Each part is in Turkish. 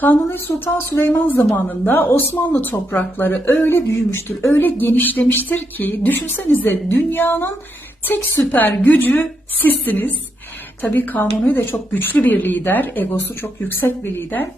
Kanuni Sultan Süleyman zamanında Osmanlı toprakları öyle büyümüştür, öyle genişlemiştir ki düşünsenize dünyanın tek süper gücü sizsiniz. Tabii Kanuni de çok güçlü bir lider, egosu çok yüksek bir lider.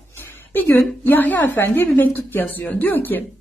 Bir gün Yahya Efendi'ye bir mektup yazıyor. Diyor ki,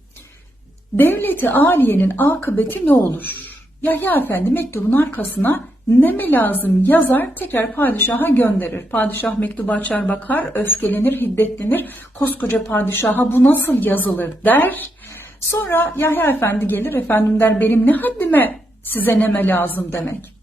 devleti aliyenin akıbeti ne olur? Yahya Efendi mektubun arkasına ne mi lazım yazar tekrar padişaha gönderir. Padişah mektubu açar bakar öfkelenir hiddetlenir koskoca padişaha bu nasıl yazılır der. Sonra Yahya Efendi gelir efendim der benim ne haddime size neme lazım demek.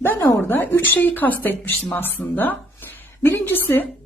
Ben orada üç şeyi kastetmiştim aslında. Birincisi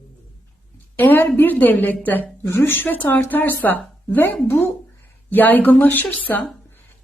eğer bir devlette rüşvet artarsa ve bu yaygınlaşırsa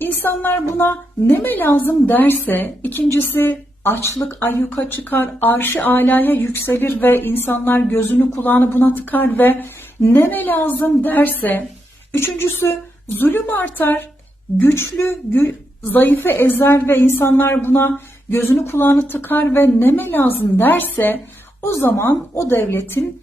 insanlar buna neme lazım derse ikincisi açlık ayyuka çıkar, arşı alaya yükselir ve insanlar gözünü kulağını buna tıkar ve neme lazım derse üçüncüsü zulüm artar, güçlü gü- zayıfı ezer ve insanlar buna gözünü kulağını tıkar ve neme lazım derse o zaman o devletin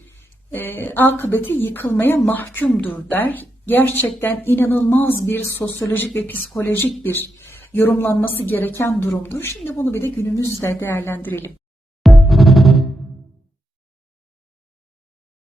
e, akıbeti yıkılmaya mahkumdur der. Gerçekten inanılmaz bir sosyolojik ve psikolojik bir yorumlanması gereken durumdur. Şimdi bunu bir de günümüzde değerlendirelim.